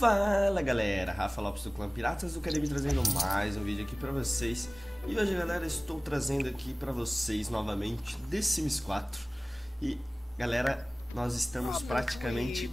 Fala galera, Rafa Lopes do Clã Piratas do Caribe trazendo mais um vídeo aqui pra vocês. E hoje galera estou trazendo aqui pra vocês novamente The Sims 4 E galera, nós estamos praticamente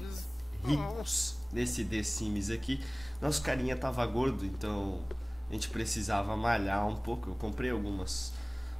ricos nesse The Sims aqui. Nosso carinha tava gordo, então a gente precisava malhar um pouco. Eu comprei algumas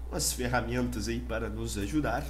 umas ferramentas aí para nos ajudar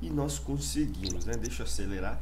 e nós conseguimos, né? Deixa eu acelerar.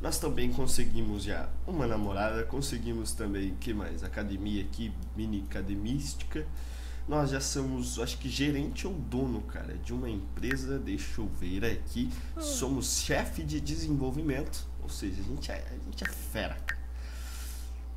Nós também conseguimos já uma namorada, conseguimos também, que mais? Academia aqui, mini academística. Nós já somos, acho que gerente ou dono, cara, de uma empresa, deixa eu ver aqui. Somos chefe de desenvolvimento, ou seja, a gente é, a gente é fera.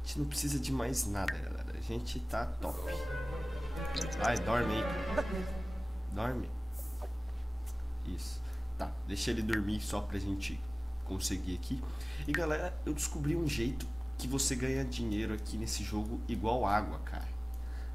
A gente não precisa de mais nada, galera. A gente tá top. Vai, dorme aí. Dorme. Tá, deixa ele dormir só pra gente conseguir aqui. E galera, eu descobri um jeito que você ganha dinheiro aqui nesse jogo igual água, cara.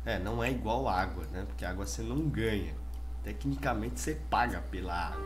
É, não é igual água, né? Porque água você não ganha. Tecnicamente você paga pela água.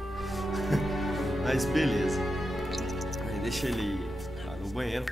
Mas beleza. Aí deixa ele lá no banheiro.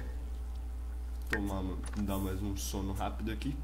Tomar, dar mais um sono rápido aqui.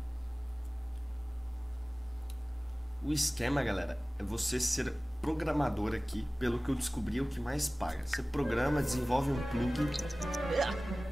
O esquema, galera, é você ser programador aqui, pelo que eu descobri, é o que mais paga. Você programa, desenvolve um plugin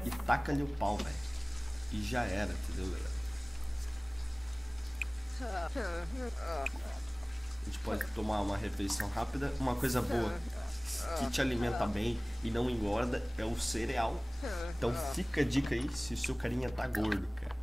e taca-lhe o pau, velho. E já era, entendeu, galera? A gente pode tomar uma refeição rápida. Uma coisa boa que te alimenta bem e não engorda é o cereal. Então fica a dica aí se o seu carinha tá gordo, cara.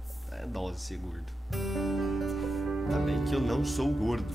É dose ser gordo. Tá bem que eu não sou gordo.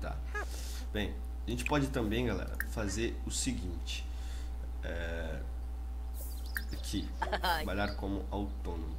Tá. Bem, a gente pode também, galera, fazer o seguinte. É... Aqui. Trabalhar como autônomo.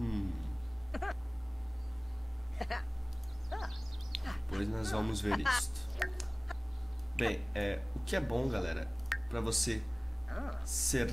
Hum. Pois nós vamos ver isto. Bem, é, o que é bom, galera, para você ser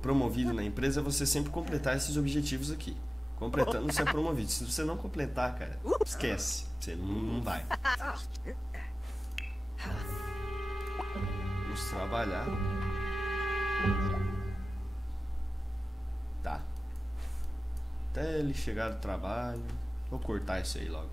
promovido na empresa é você sempre completar esses objetivos aqui. Completando, você é promovido. Se você não completar, cara, esquece. Você não, vai. Vamos trabalhar. Tá. Até ele chegar do trabalho. Vou cortar isso aí logo.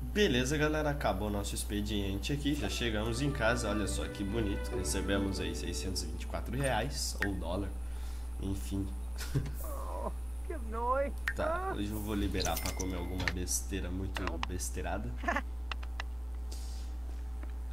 Beleza, galera, acabou nosso expediente aqui, já chegamos em casa, olha só que bonito, recebemos aí 624 reais, ou dólar, enfim. tá, hoje eu vou liberar pra comer alguma besteira muito besteirada.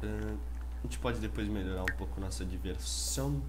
Uh, a gente pode depois melhorar um pouco nossa diversão.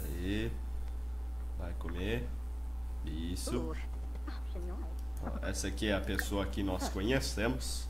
Aí, vai comer, isso. Essa aqui é a pessoa que nós conhecemos.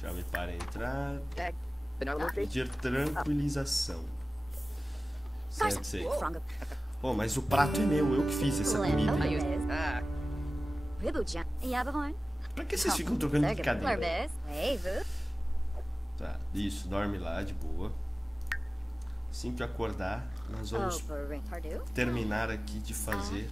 Chame para entrar. Pedir tranquilização. Certo, sei. Pô, mas o prato é meu, eu que fiz essa comida. Pra que vocês ficam trocando de cadeira? Tá, isso, dorme lá de boa. Assim que acordar, nós vamos terminar aqui de fazer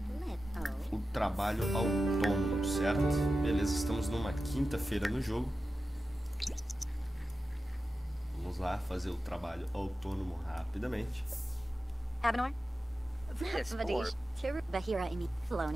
o trabalho autônomo, certo? Beleza, estamos numa quinta-feira no jogo. Vamos lá fazer o trabalho autônomo rapidamente.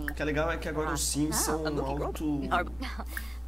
O que é legal é que agora os sims são auto...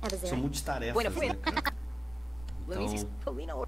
São multitarefas, né, cara? Então...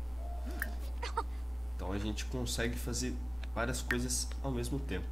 Então a gente consegue fazer várias coisas ao mesmo tempo.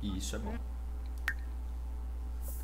E isso é bom.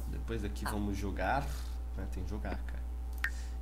Depois daqui vamos jogar. Né? Tem que jogar, cara.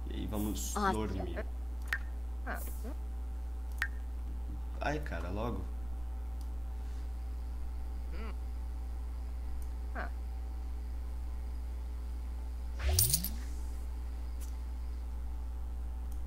E aí vamos dormir. Ai, cara, logo.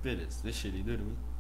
Beleza, deixa ele dormir.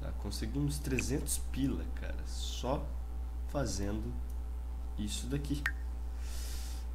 Tá, conseguimos 300 pila, cara, só fazendo isso daqui.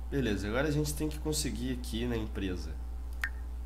Beleza, agora a gente tem que conseguir aqui na empresa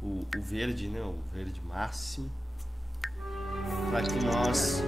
o, o verde, né, o verde máximo, para que nós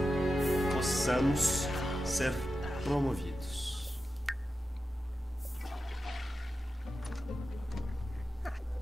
possamos ser promovidos.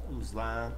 Vamos lá.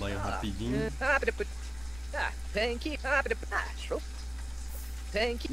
Banho rapidinho. Ah, you.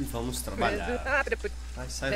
Ah, E vamos trabalhar. Ai, sai.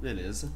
Beleza.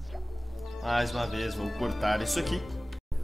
Mais uma vez, vou cortar isso aqui.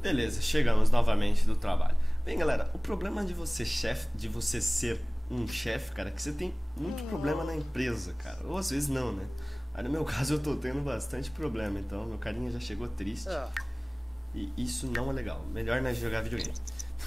Beleza, chegamos novamente do trabalho. Bem, galera, o problema de você chefe, de você ser um chefe, cara, é que você tem muito problema na empresa, cara. Ou às vezes não, né? Aí no meu caso eu tô tendo bastante problema, então meu carinha já chegou triste. E isso não é legal. Melhor não é jogar videogame.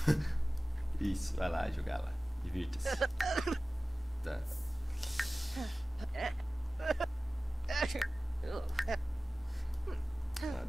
isso, vai lá jogar lá. Divirta-se. Tá.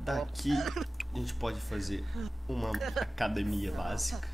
Daqui a gente pode fazer uma academia básica.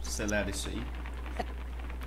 Acelera isso aí.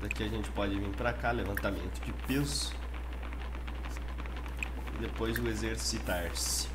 Daqui a gente pode vir pra cá, levantamento de peso. Depois o exercitar-se.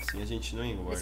Assim a gente não engorda.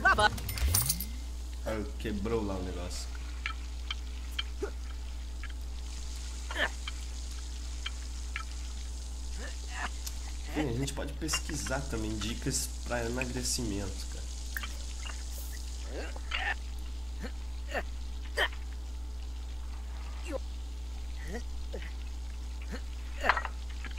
Lava. Ah, quebrou lá o negócio. Bem, a gente pode pesquisar também dicas para emagrecimento, cara.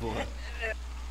Boa.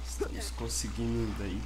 Estamos conseguindo daí.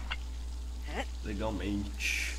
Legalmente.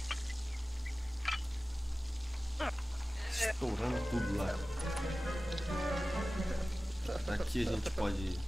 Estourando tudo lá. Daqui a gente pode.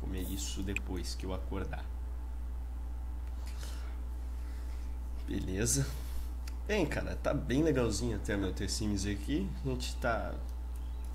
Comer isso depois que eu acordar. Beleza. Bem, cara, tá bem legalzinho até meu T-Sims aqui. A gente tá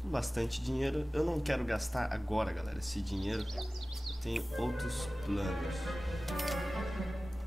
com bastante dinheiro. Eu não quero gastar agora, galera, esse dinheiro. Eu tenho outros planos.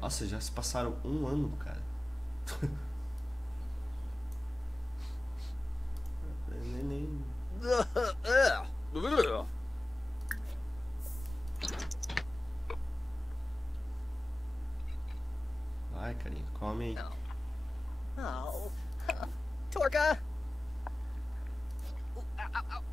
Nossa, já se passaram um ano, cara. nem, nem... Vai, carinha, come aí. No. Oh. Torka.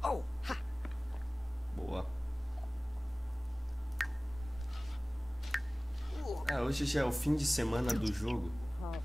Oh, oh. Boa. Ah, hoje já é o fim de semana do jogo.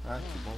Ah, que bom.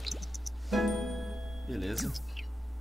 Beleza.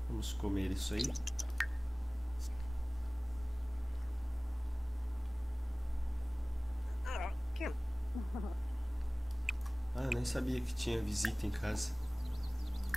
Vamos comer isso aí. Ah, eu nem sabia que tinha visita em casa.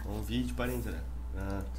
Convite para entrar. Pronto.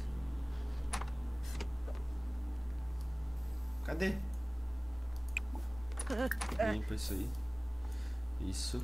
Cadê? Limpa isso aí. Isso.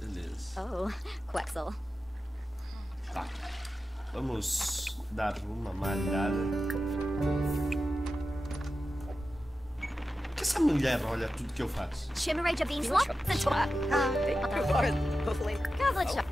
Beleza. Oh, Quexel. Tá. Vamos dar uma malhada. Por que essa mulher olha tudo que eu faço? Shimmereja Bean Slop, the Ah, ah. Hopefully. Goblet Oh, Shop,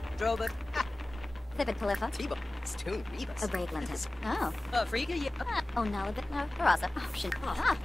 Ah, Thibid Palifa, Tibo. Stoon Rebus. a Brave Linton. Oh, Uh, Frigga, yeah. uh, oh, Nalabit, no, Peraza, Option. Ah?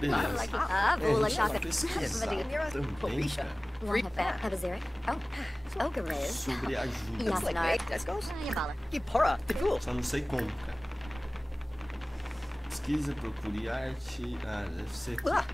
Beleza. ah, a Bula gente vai Shaka. cara, Longhefet, Pebaziric. Oh, Ogariz. sobre ajuda. Ah, Yabala. Gipora, the ghoul. Só não sei como, cara. Pesquisa, procure arte. Ah, deve ser. Ah.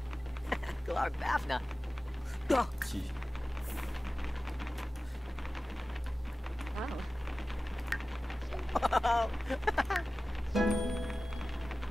Galar Bafna. aqui.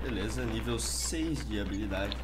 Beleza, nível 6 de habilidade.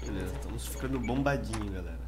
Beleza, estamos ficando bombadinho, galera.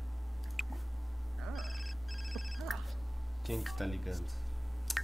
Quem que tá ligando?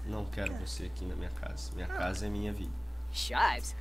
Não quero você aqui na minha casa. Minha casa é minha vida. Shives.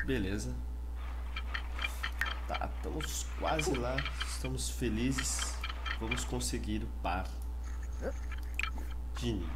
Beleza. Tá, estamos quase lá. Estamos felizes. Vamos conseguir o par. Gini.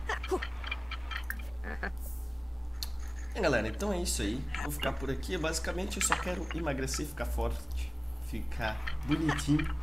E galera, então é isso aí. Vou ficar por aqui. Basicamente eu só quero emagrecer, ficar forte, ficar bonitinho.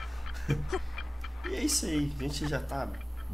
e é isso aí. A gente já tá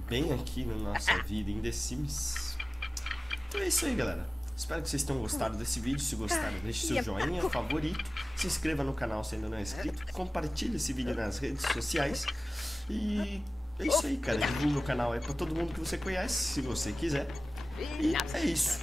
bem aqui na nossa vida em The Sims. Então é isso aí, galera. Espero que vocês tenham gostado desse vídeo. Se gostaram, deixe seu joinha, favorito. Se inscreva no canal se ainda não é inscrito. Compartilhe esse vídeo nas redes sociais. E é isso aí, cara. Divulga o canal aí pra todo mundo que você conhece, se você quiser. E é isso.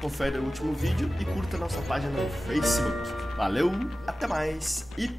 Confere o último vídeo e curta nossa página no Facebook. Valeu, até mais e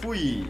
fui!